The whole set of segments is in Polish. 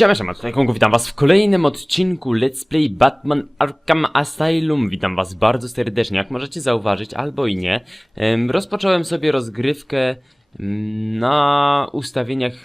Siema, siema, tutaj Kongo, witam was w kolejnym odcinku Let's Play Batman Arkham Asylum. Witam was bardzo serdecznie, jak możecie zauważyć, albo i nie. em, rozpocząłem sobie rozgrywkę na ustawieniach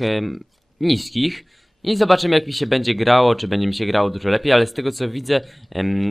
niskich i zobaczymy jak mi się będzie grało, czy będzie mi się grało dużo lepiej, ale z tego co widzę,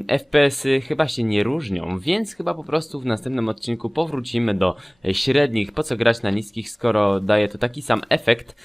FPS-y chyba się nie różnią, więc chyba po prostu w następnym odcinku powrócimy do e, średnich. Po co grać na niskich, skoro daje to taki sam efekt?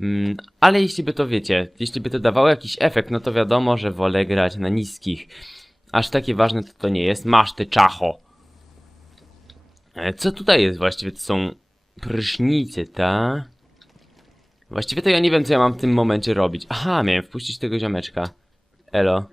Mm, ale jeśli by to wiecie, jeśli by to dawało jakiś efekt, no to wiadomo, że wolę grać na niskich. Aż takie ważne to to nie jest. Masz ty czacho. E, Co tutaj jest właściwie? To są prysznice, ta? Właściwie to ja nie wiem, co ja mam w tym momencie robić. Aha, miałem wpuścić tego ziomeczka. Elo.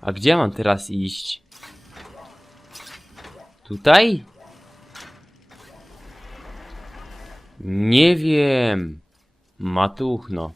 A gdzie mam teraz iść? Tutaj? Nie wiem. Matuchno.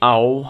Au,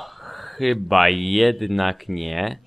chyba jednak nie.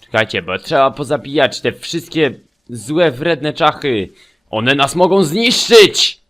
Czekajcie, bo trzeba pozabijać te wszystkie złe, wredne czachy. One nas mogą zniszczyć!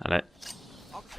Ale...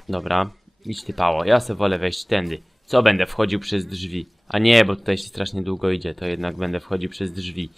Dobra, idź ty pało, ja se wolę wejść tędy. Co będę wchodził przez drzwi? A nie, bo tutaj się strasznie długo idzie, to jednak będę wchodził przez drzwi.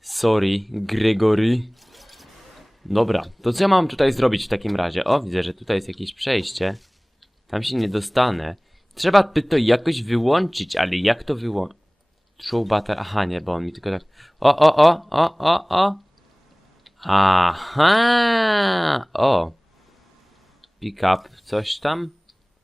Sorry, Gregory. Dobra, to co ja mam tutaj zrobić w takim razie? O, widzę, że tutaj jest jakieś przejście. Tam się nie dostanę. Trzeba by to jakoś wyłączyć, ale jak to wyłączyć? True butter, aha nie, bo on mi tylko tak... O, o, o, o, o, o! Aha! O! Pick up, coś tam?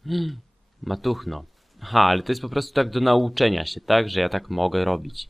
Hmm, Matuchno. Aha, ale to jest po prostu tak do nauczenia się, tak? Że ja tak mogę robić.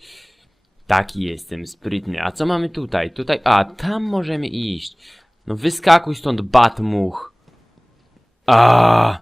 Taki jestem sprytny. A co mamy tutaj? Tutaj, a, tam możemy iść. No wyskakuj stąd, batmuch. A.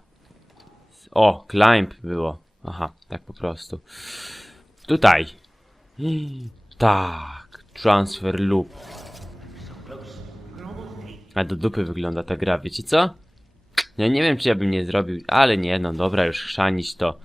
O, climb było. Aha, tak po prostu. Tutaj. Tak, transfer loop. A do dupy wygląda ta gra, wiecie co? Ja nie wiem, czy ja bym nie zrobił, ale nie, no dobra, już chrzanić to.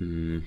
Mm,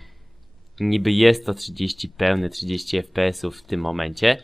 niby jest to 30 pełne, 30 FPS-ów w tym momencie,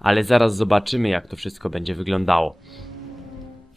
ale zaraz zobaczymy, jak to wszystko będzie wyglądało.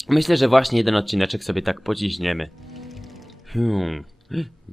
Myślę, że właśnie jeden odcineczek sobie tak pociśniemy. Hmm.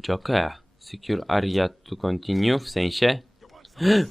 Joker. Secure area to continue, w sensie?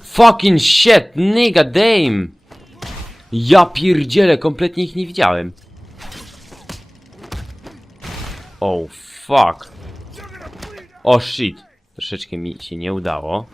Fucking shit, nigga damn! Ja pierdzielę, kompletnie ich nie widziałem. Oh fuck. O shit. Troszeczkę mi się nie udało.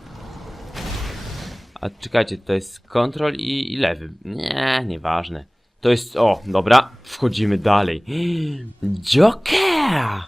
A czekajcie, to jest kontrol i, i lewy. Nie, nieważne. To jest... O, dobra. Wchodzimy dalej. Joker!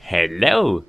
Hello!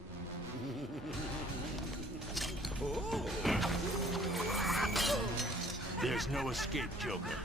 There's no escape, Joker.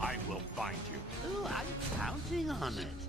I will find you. Oh, I'm counting on it.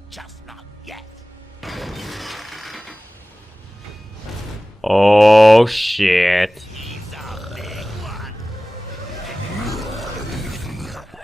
Oh shit.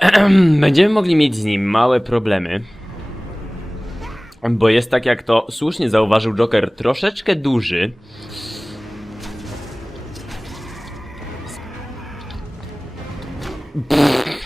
Będziemy mogli mieć z nim małe problemy. Bo jest tak jak to słusznie zauważył Joker, troszeczkę duży.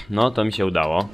No, to mi się udało.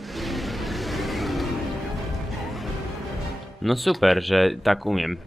No super, że tak umiem.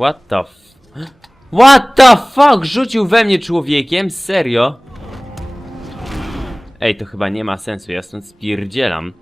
What the f... What the fuck? Rzucił we mnie człowiekiem? Serio? Ej, to chyba nie ma sensu, ja stąd spierdzielam.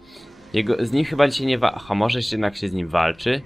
Jego, z nim chyba się nie wa... Aha, może się jednak się z nim walczy?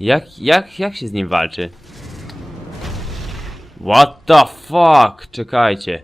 Jak, jak, jak się z nim walczy? What the fuck? Czekajcie.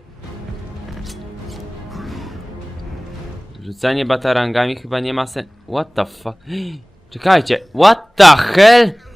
Rzucanie batarangami chyba nie ma sensu. What the fuck? Czekajcie, what the hell?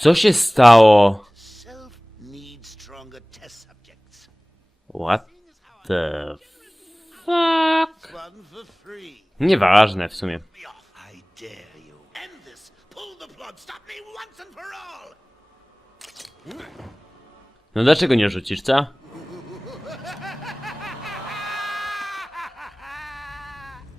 Co się stało? What the fuck? Nieważne w sumie. No dlaczego nie rzucisz, co?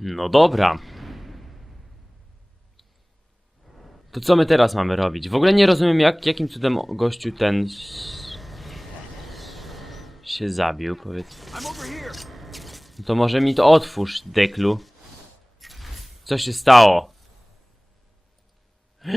No dobra. To co my teraz mamy robić? W ogóle nie rozumiem jak, jakim cudem gościu ten się zabił, powiedz. No To może mi to otwórz, Deklu. Co się stało?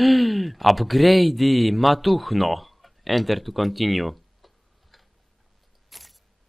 Upgrade'y, matuchno. Enter to continue.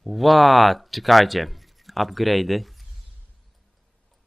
What? Czekajcie. Upgrade'y.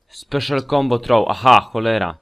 Special combo throw. Aha, cholera.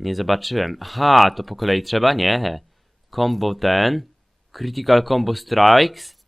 Nie zobaczyłem. Aha, to po kolei trzeba? Nie. Combo ten. Critical combo strikes.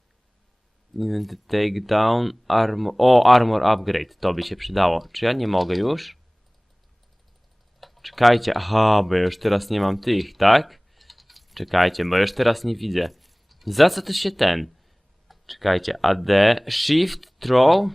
Event Takedown, armor, o, armor upgrade, to by się przydało. Czy ja nie mogę już? Czekajcie, aha, bo już teraz nie mam tych, tak? Czekajcie, bo już teraz nie widzę. Za co to się ten? Czekajcie, AD, Shift, Throw?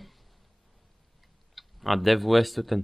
AD, WS to ten...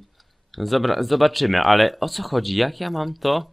No zobra, zobaczymy, ale o co chodzi? Jak ja mam to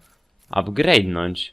upgrade'nąć?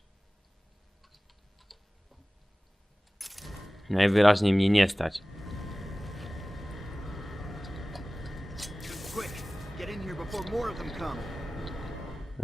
Najwyraźniej mnie nie stać.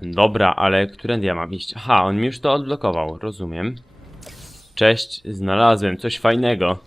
Dobra, ale którędy ja mam iść? Aha, on mi już to odblokował, rozumiem. Cześć, znalazłem coś fajnego.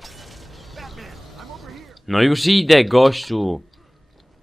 Batman, I'm over here. No już idę, gościu!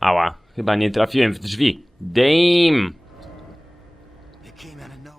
Ała, chyba nie trafiłem w drzwi. Damn!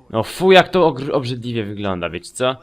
No fu, jak to obrzydliwie wygląda, wiecie co?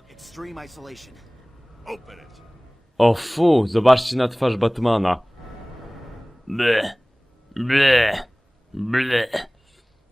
O fu, zobaczcie na twarz Batmana. Ble, ble, ble.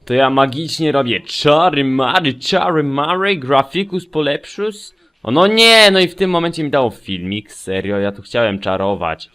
To ja magicznie robię czary mary, czary mary, grafikus polepszus? O no nie, no i w tym momencie mi dało filmik, serio, ja tu chciałem czarować.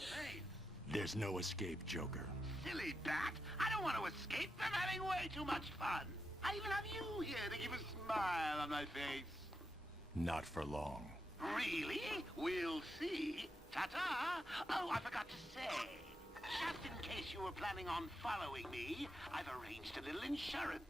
There's no escape, Joker. Silly bat. I don't want to escape. I'm having way too much fun. I even have you here to give a smile on my face. Not for long. Really? We'll see. Ta-ta! Oh, I forgot to say. Just in case you were planning on following me, I've arranged a little insurance.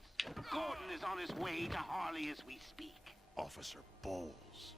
Gordon is on his way to Harley as we speak. Officer Bowles.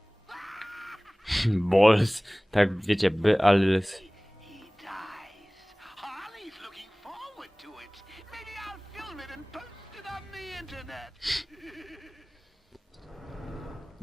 Balls, tak wiecie, by, ale...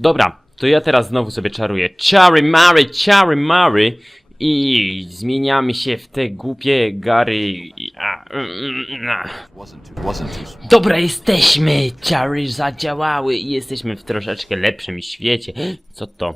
Dobra, to ja teraz znowu sobie czaruję. Chary Mary, Chary Mary i zmieniamy się w te głupie gary. a, mm, mm, a. Too small. Dobra, jesteśmy! Chary zadziałały i jesteśmy w troszeczkę lepszym świecie. Co to?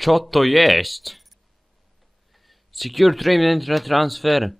Co to jest? Secure Train Transfer.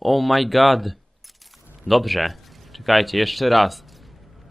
Oh my god. Dobrze. Czekajcie, jeszcze raz.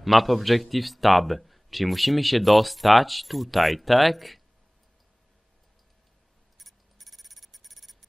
Map Objectives Tab. Czyli musimy się dostać tutaj, tak?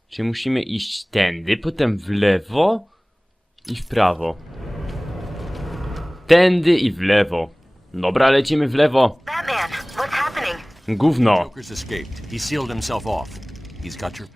Czyli musimy iść tędy, potem w lewo i w prawo. Tędy i w lewo. Dobra, lecimy w lewo. Gówno.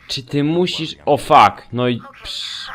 Czy ty musisz... O fuck. No i... Psz,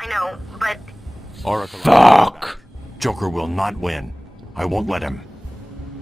fuck. Joker will not win. I won't let him.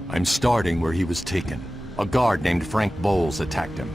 I'm starting where he was taken. A guard named Frank Bowles attacked him.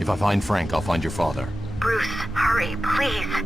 If I find Frank, I'll find your father. Bruce, hurry, please.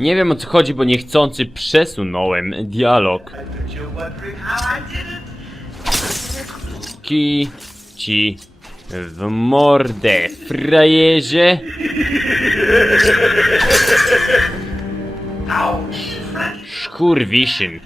Nie wiem o co chodzi, bo niechcący przesunąłem dialog. Ki ci w mordę, frajerze. Szkurwiszyn.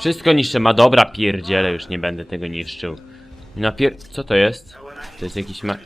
Wszystko niszczę, ma dobra pierdziele, już nie będę tego niszczył. Napier... Co to jest? To jest jakiś ma...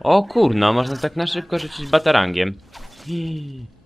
O kurna, można tak na szybko rzucić batarangiem.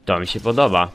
To mi się podoba.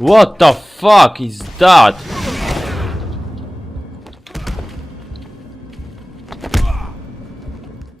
What the fuck is that?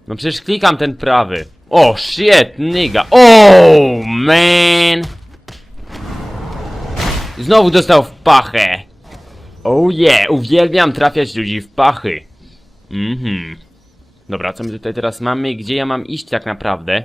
No przecież klikam ten prawy. O, oh, shit, nigga. Oh, man. Znowu dostał w pachę. Oh yeah, uwielbiam trafiać ludzi w pachy. Mhm. Dobra, co my tutaj teraz mamy? Gdzie ja mam iść tak naprawdę?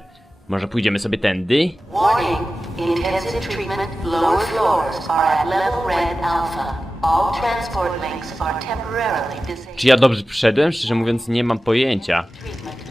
Może pójdziemy sobie tędy? Warning, intensive treatment lower floors are at level red alpha. All transport links are temporarily disabled. Czy ja dobrze przyszedłem? Szczerze mówiąc, nie mam pojęcia. Treatment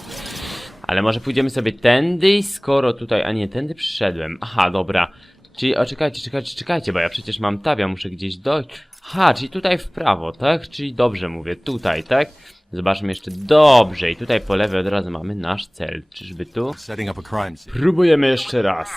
Ale może pójdziemy sobie tędy, skoro tutaj... A nie, tędy przyszedłem. Aha, dobra. Czyli, o, czekajcie, czekajcie, czekajcie, bo ja przecież mam tab, ja muszę gdzieś dojść. Aha, czyli tutaj w prawo, tak? Czyli dobrze mówię, tutaj, tak? Zobaczmy jeszcze dobrze i tutaj po lewej od razu mamy nasz cel. Czyżby tu? Setting up a crime scene. Próbujemy jeszcze raz.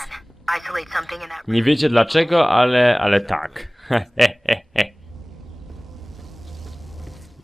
Isolate something in that Nie wiecie dlaczego, ale, ale tak.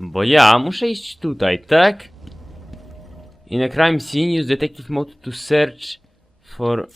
Bo ja muszę iść tutaj, tak? In a crime scene, use detective mode to search for...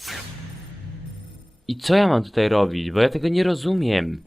I co ja mam tutaj robić? Bo ja tego nie rozumiem.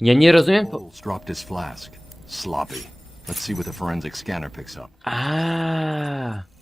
Ja nie rozumiem... Po... Bowles dropped his flask. Sloppy. Let's see what the forensic scanner picks up. A.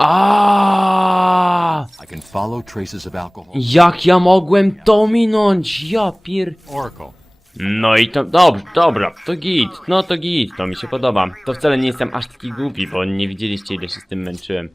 A. I can follow traces of alcohol. Jak ja mogłem to minąć? Ja pier... Oracle. No i to... Dobrze, dobra, to git. No to git, to mi się podoba. To wcale nie jestem aż taki głupi, bo nie widzieliście ile się z tym męczyłem.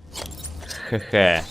Hehe.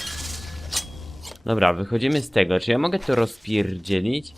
Dobra, wychodzimy z tego. Czy ja mogę to rozpierdzielić?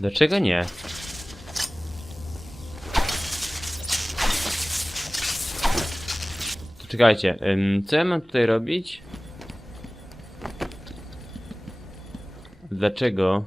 Dlaczego nie? Czekajcie, ym, co ja mam tutaj robić? Dlaczego?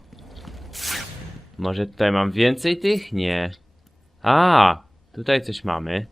Może tutaj mam więcej tych? Nie. A, tutaj coś mamy.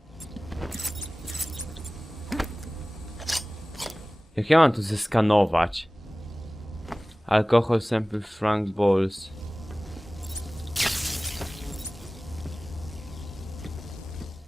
Jak ja mam tu zeskanować? Alkohol sample Frank Balls.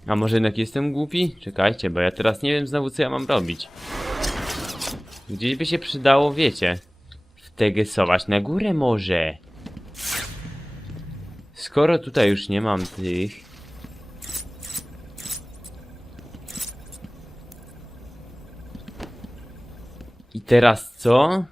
A może jednak jestem głupi? Czekajcie, bo ja teraz nie wiem znowu co ja mam robić. Gdzieś by się przydało, wiecie, wtegesować na górę może. Skoro tutaj już nie mam tych... I teraz co?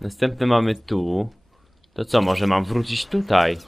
Następne mamy tu. To co, może mam wrócić tutaj?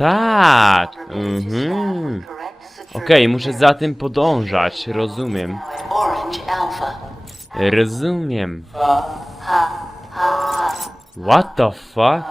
Tak! Mhm. security Okej, muszę za tym podążać, rozumiem. Orange alpha. Rozumiem. What the fuck?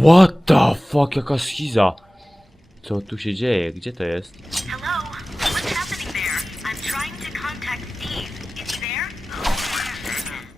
What the fuck, jaka schiza? Co tu się dzieje? Gdzie to jest? Hello? What's happening there? I'm trying to contact Steve. Is he there?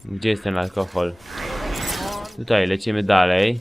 Gdzie jest ten alkohol? Tutaj, lecimy dalej.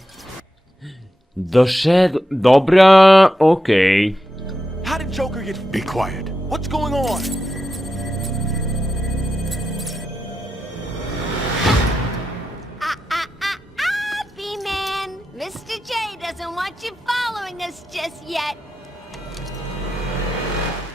Doszedł... Dobra, okej. How did Joker get... Be quiet. What's going on? Ah, ah, ah, B-Man, Mr. J doesn't want you following us just yet.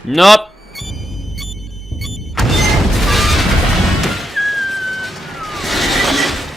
Nope.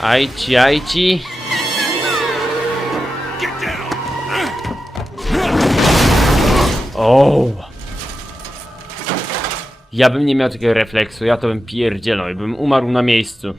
Ajci, ajci. O! Ja bym nie miał takiego refleksu, ja to bym pierdzielał i bym umarł na miejscu.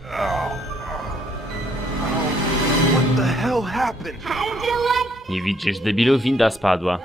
Nie widzisz, debilu, winda spadła.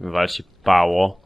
Wal się pało.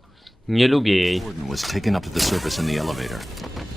Nie lubię jej.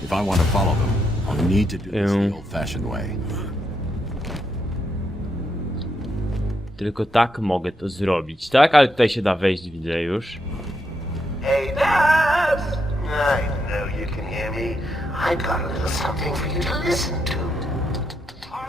If I want to follow him, I'll need to do this the old-fashioned way. Tylko tak mogę to zrobić, tak? Ale tutaj się da wejść, widzę już. Hey, Babs! I know you can hear me. I've got a little something for you to listen to.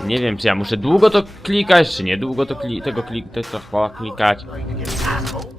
Nie wiem, czy ja muszę długo to klikać, czy nie długo to kli tego klik to, to chyba klikać.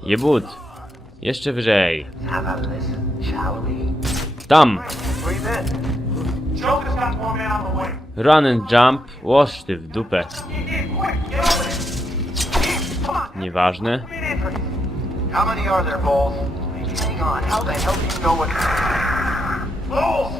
Jebut. Jeszcze wyżej. Have a listen, shall we? Tam. Run and jump. Łoż ty w dupę. Nieważne. No!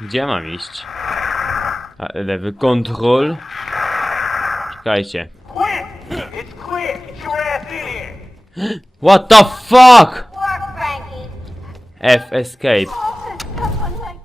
Gdzie mam iść? A, lewy kontrol. Czekajcie. What the fuck? F escape.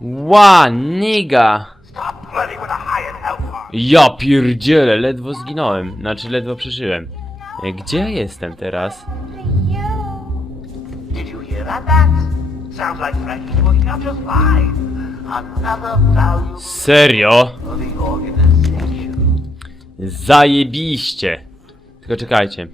Ła, nigga. Stop flirting with a hired helper! Ja pierdzielę, ledwo zginąłem. Znaczy, ledwo przeżyłem. Gdzie ja jestem teraz? Serio? Zajebiście. Tylko czekajcie.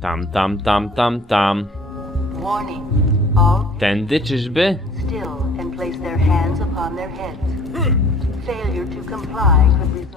Tam, tam, tam, tam, tam. Warning. Tędy, czyżby?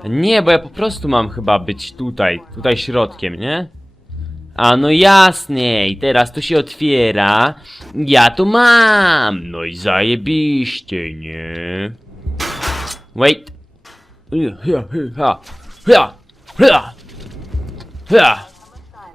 Nie, bo ja po prostu mam chyba być tutaj, tutaj środkiem, nie? A no jasne, i teraz to się otwiera. Ja to mam. No i zajebiście, nie? Wait.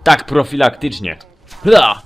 Tak profilaktycznie. Ha.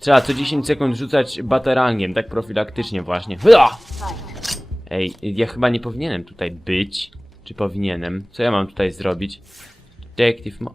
Trzeba co 10 sekund rzucać baterangiem, tak profilaktycznie właśnie. Ha. Ej, ja chyba nie powinienem tutaj być. Czy powinienem? Co ja mam tutaj zrobić? Detective mo...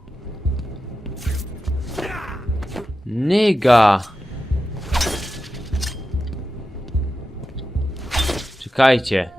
Nyga! Czekajcie.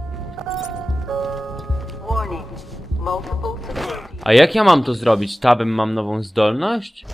A jak ja mam to zrobić? Tabem mam nową zdolność?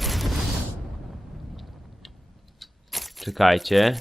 Czekajcie.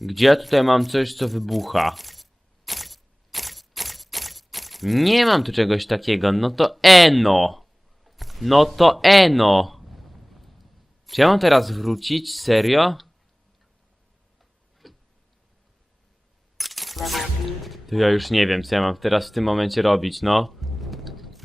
Gdzie ja tutaj mam coś, co wybucha? Nie mam tu czegoś takiego. No to eno. No to eno. Czy ja mam teraz wrócić? Serio? To ja już nie wiem, co ja mam teraz w tym momencie robić, no.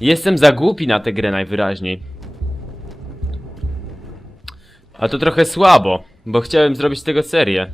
Jestem za głupi na tę grę najwyraźniej. A to trochę słabo, bo chciałem zrobić z tego serię.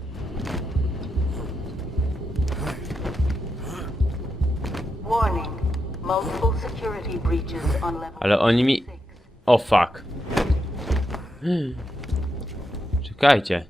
Ale oni mi... O fuck. Czekajcie.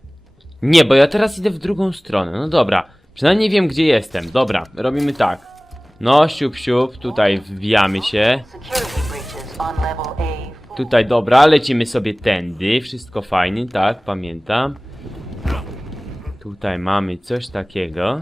Nie, bo ja teraz idę w drugą stronę. No dobra. Przynajmniej wiem, gdzie jestem. Dobra, robimy tak. No, siup, siup. Tutaj wbijamy się. Tutaj, dobra, lecimy sobie tędy. Wszystko fajnie, tak, pamiętam. Tutaj mamy coś takiego.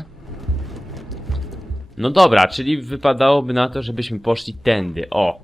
No dobra, czyli wypadałoby na to, żebyśmy poszli tędy. O.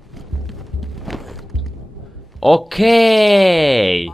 Okej.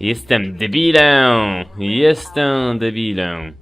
Jestem debilem. Jestem debilem.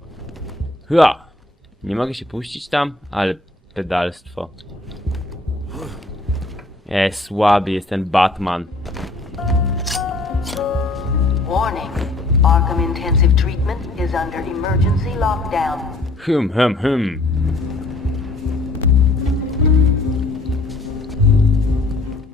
Ha. Nie mogę się puścić tam, ale pedalstwo. E, słaby jest ten Batman. Warning. Arkham Intensive Treatment is under emergency lockdown. Hum, hum, hum.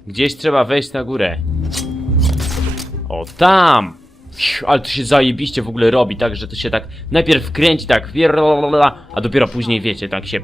Gdzieś trzeba wejść na górę. O, tam! Ale to się zajebiście w ogóle robi, tak, że to się tak najpierw kręci tak, a dopiero później, wiecie, tak się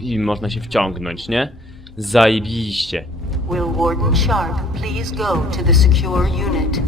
i można się wciągnąć, nie? Zajebiście. Will Warden Sharp please go to the secure unit?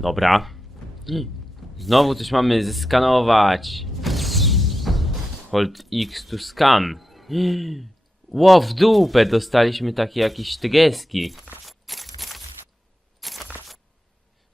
Dobra. Znowu coś mamy zeskanować. Hold X to scan. Ło, w dupę dostaliśmy takie jakieś tygeski.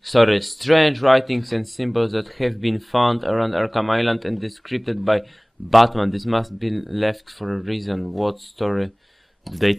Sorry, strange writings and symbols that have been found around Arkham Island and described by Batman. This must be left for a reason. What story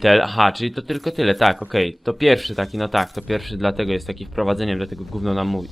tell? Aha, czyli to tylko tyle, tak, okej. To pierwszy taki, no tak, to pierwszy dlatego jest taki wprowadzeniem, dlatego gówno nam mówi.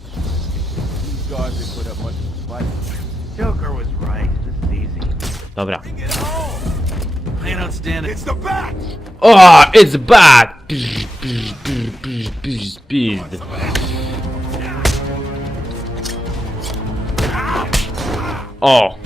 Joker was right. This is easy. Dobra. Plan on standing. It's the bat! Oh, it's bad! Psz, psz, psz, psz, psz, psz. O!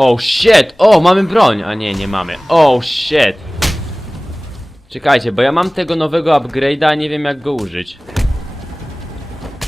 Oh shit! O, mamy broń! A nie, nie mamy. Oh shit! Czekajcie, bo ja mam tego nowego upgrade'a, nie wiem jak go użyć.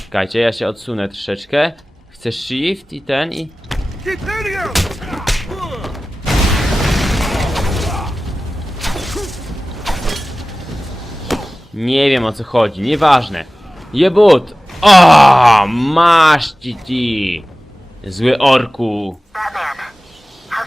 Czekajcie, ja się odsunę troszeczkę. Chcę shift i ten i... Nie wiem o co chodzi, nieważne. Jebut! O, masz ci ci! Zły orku.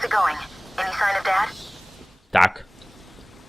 How's it going? Any sign of Dad? Tak.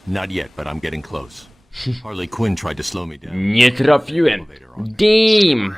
Not yet, but I'm getting close. Harley Quinn tried to slow me down. Nie trafiłem. Dim!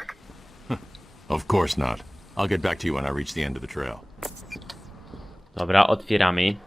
Of course not. I'll get back to you when I reach the end of the trail. Dobra, otwieramy.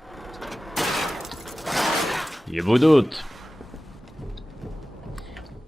Jebudut.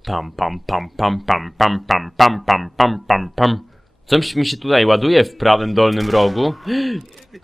Pam pam pam pam pam pam pam pam pam pam pam pam. Coś mi się tutaj ładuje w prawym dolnym rogu.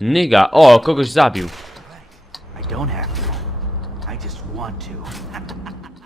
Nyga, o, kogoś zabił.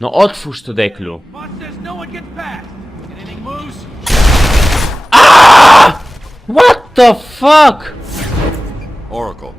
No otwórz to deklu. No? What the fuck? Oracle.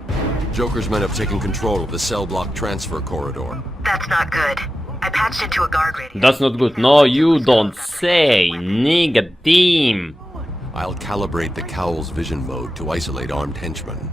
Joker's men have taken control of the cell block transfer corridor. That's not good. I patched into a guard radio. That's not good. No, you don't say. Nigga, team. I'll calibrate the Cowl's vision mode to isolate armed henchmen.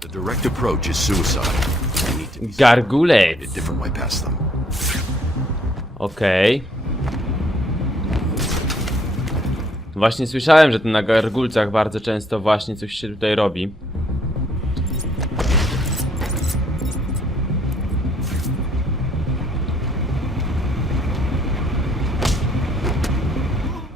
The direct approach is suicide. We need to be a different way past them. Okej. Właśnie słyszałem, że tu na gargulcach bardzo często właśnie coś się tutaj robi.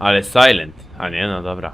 Ale silent. A nie, no dobra.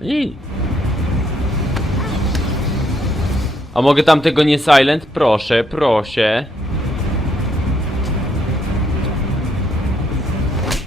I. A mogę tam tego nie silent? Proszę, proszę.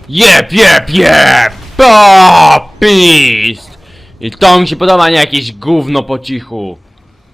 Jep, jep, jep! Popist! I to mi się podoba, nie jakieś gówno po cichu.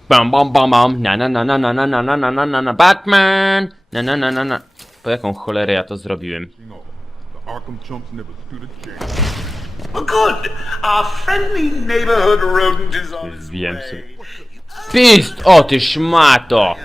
Bam, bam, bam, bam. Na, na, na, na, na, na, na, na, na, na, na, Batman! Na, na, na, na, na. Po jaką cholerę ja to zrobiłem? Arkham chumps never stood a chance. Good. Our friendly neighborhood rodent is on its Zbiłem way. sobie. Pist! O, ty szmato!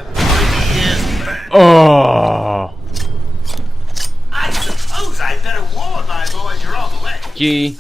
O! I suppose I better warn my boys you're on the way. Ci,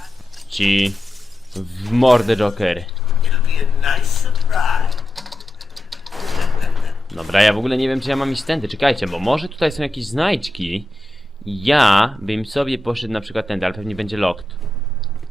ci, w mordę Joker. It'll be a nice surprise. Dobra, ja w ogóle nie wiem, czy ja mam iść tędy. Czekajcie, bo może tutaj są jakieś znajdźki. Ja bym sobie poszedł na przykład tędy, ale pewnie będzie locked.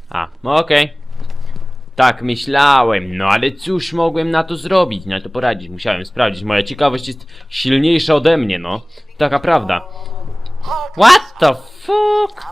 A, no okej. Tak myślałem, no ale cóż mogłem na to zrobić, na to poradzić, musiałem sprawdzić. Moja ciekawość jest silniejsza ode mnie, no. Taka prawda. What the fuck?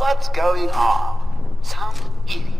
What's going on. Some idiot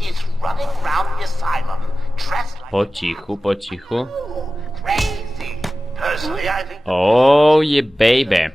is running around the asylum dressed like Po cichu, po cichu. crazy. Personally, Oh yeah baby.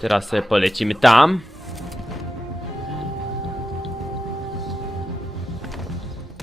Teraz sobie polecimy tam.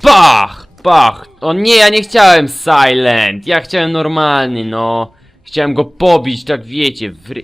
Pach! Pach! O nie, ja nie chciałem silent! Ja chciałem normalny, no. Chciałem go pobić, tak wiecie, w.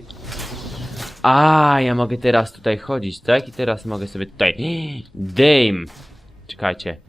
A, ja mogę teraz tutaj chodzić, tak? I teraz mogę sobie tutaj... Dame! Czekajcie.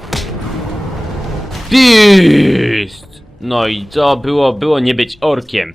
Beast! No i co było, było nie być orkiem.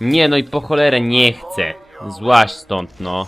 Nie, no i po cholerę nie chcę. Złaś stąd, no.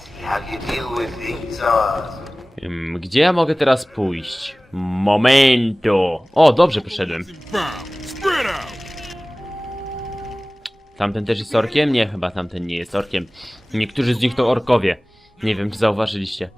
Gdzie ja mogę teraz pójść? Momento! O, dobrze poszedłem. Tamten też jest orkiem? Nie, chyba tamten nie jest orkiem. Niektórzy z nich to orkowie. Nie wiem, czy zauważyliście.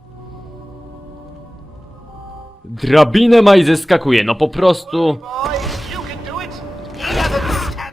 Drabinę ma i zeskakuje, no po prostu...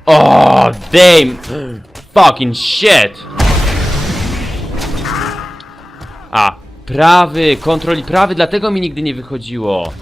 Oh, damn! Fucking shit! A, prawy, kontroli prawy, dlatego mi nigdy nie wychodziło.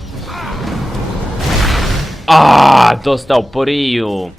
A, dostał po ryju.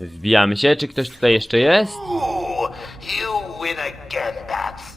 Wbijamy się, czy ktoś tutaj jeszcze jest? Ooh, you win again, Bats.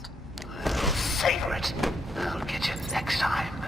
Savor it. I'll get you next time.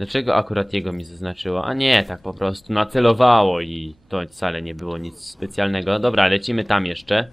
Dlaczego akurat jego mi zaznaczyło? A nie, tak po prostu nacelowało i to wcale nie było nic specjalnego. Dobra, lecimy tam jeszcze.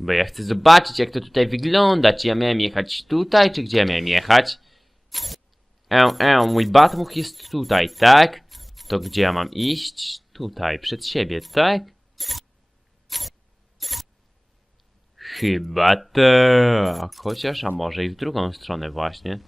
Bo ja chcę zobaczyć jak to tutaj wygląda. Czy ja miałem jechać tutaj, czy gdzie ja miałem jechać? E, e, mój batmuch jest tutaj, tak? To gdzie ja mam iść? Tutaj, przed siebie, tak? Chyba tak. Chociaż, a może i w drugą stronę właśnie.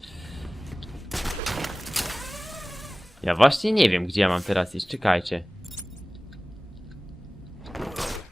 Ja właśnie nie wiem, gdzie ja mam teraz iść. Czekajcie.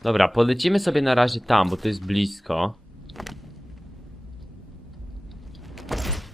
Dobra, polecimy sobie na razie tam, bo to jest blisko.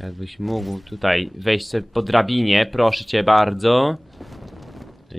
Jakbyś mógł tutaj wejść sobie po drabinie, proszę cię bardzo.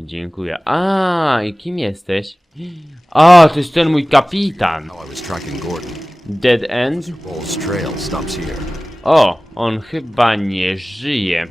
Dziękuję. A, i kim jesteś? A, to jest ten mój kapitan. Dead End. O, on chyba nie żyje.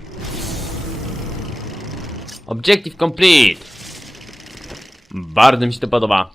Objective complete. Bardzo mi się to podoba.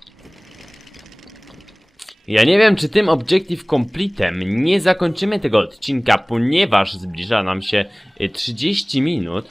Ja nie wiem, czy tym Objective Completem nie zakończymy tego odcinka, ponieważ zbliża nam się y, 30 minut.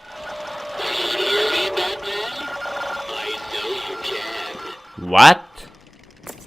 What?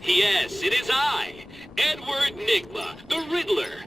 Yes, it is I, Edward Nigma, the Riddler,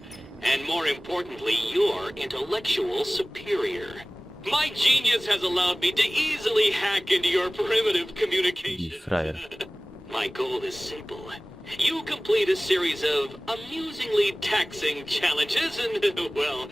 and more importantly, your intellectual superior. My genius has allowed me to easily hack into your primitive communication. My goal is simple. You complete a series of amusingly taxing challenges and, well,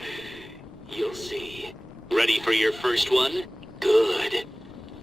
you'll see. Ready for your first one? Good.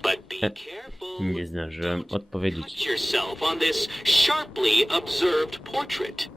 But be careful. Nie zdążyłem odpowiedzieć. Touch yourself on this sharply observed portrait.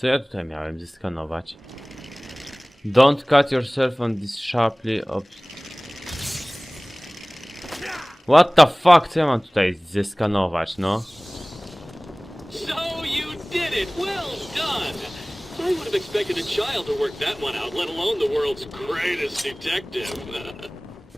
Co ja tutaj miałem zeskanować? Don't cut yourself on this sharply ob... What the fuck? Co ja mam tutaj zeskanować, no? So you did it! Well done! I would have expected a child to work that one out, let alone the world's greatest detective.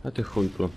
A ty chujku.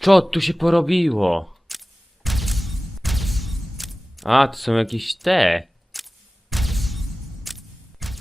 Co tu się porobiło? A, to są jakieś te.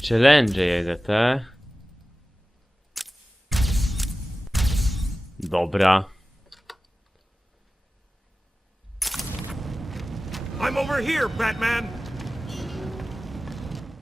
Challenge jego, te. Dobra. I'm over here, Batman.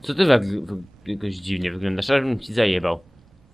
Co ty tak jakoś dziwnie wyglądasz? Aż bym ci zajebał.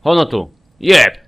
Ono tu. Jeb!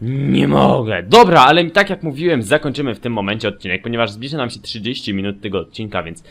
Nie mogę. Dobra, ale tak jak mówiłem, zakończymy w tym momencie odcinek, ponieważ zbliża nam się 30 minut tego odcinka, więc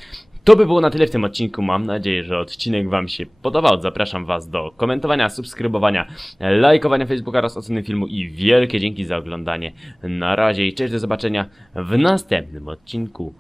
to by było na tyle w tym odcinku. Mam nadzieję, że odcinek wam się podobał. Zapraszam was do komentowania, subskrybowania, lajkowania Facebooka oraz oceny filmu i wielkie dzięki za oglądanie. Na razie i cześć, do zobaczenia w następnym odcinku.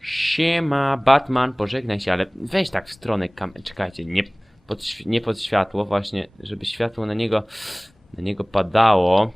Siema, Batman, pożegnaj się, ale weź tak w stronę. Czekajcie, nie pod, nie pod światło, właśnie, żeby światło na niego, na niego padało.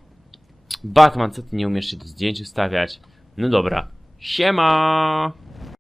Batman, co ty nie umiesz się do zdjęć ustawiać? No dobra. Siema!